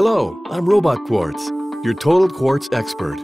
Hello, I'm Robot Quartz, your total quartz expert.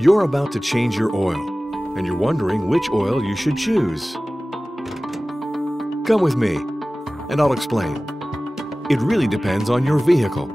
You're about to change your oil, and you're wondering which oil you should choose. Come with me, and I'll explain. It really depends on your vehicle.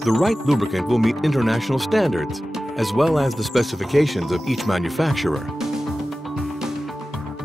The right lubricant will meet international standards, as well as the specifications of each manufacturer.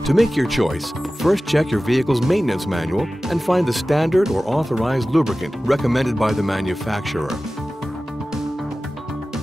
To make your choice, first check your vehicle's maintenance manual and find the standard or authorized lubricant recommended by the manufacturer.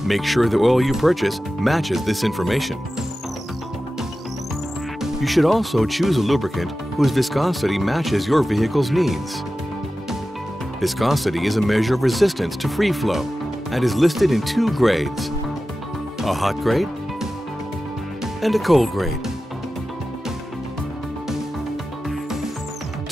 Make sure the oil you purchase matches this information. You should also choose a lubricant whose viscosity matches your vehicle's needs. Viscosity is a measure of resistance to free flow and is listed in two grades, a hot grade and a cold grade.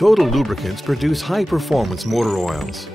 Total lubricants produce high-performance motor oils.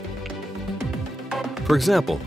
For example,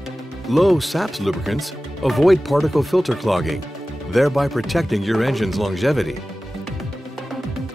low SAPS lubricants avoid particle filter clogging, thereby protecting your engine's longevity.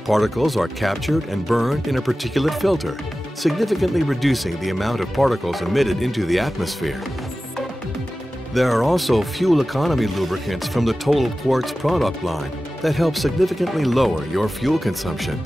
Particles are captured and burned in a particulate filter, significantly reducing the amount of particles emitted into the atmosphere. There are also fuel economy lubricants from the Total Quartz product line that help significantly lower your fuel consumption.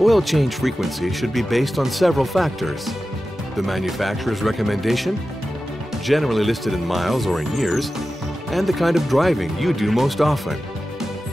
Oil change frequency should be based on several factors. The manufacturer's recommendation, generally listed in miles or in years, and the kind of driving you do most often.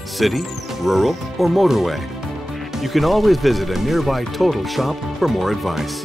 City, rural, or motorway. You can always visit a nearby Total shop for more advice.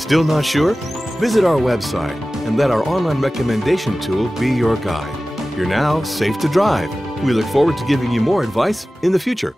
Still not sure? Visit our website and let our online recommendation tool be your guide. You're now safe to drive. We look forward to giving you more advice in the future.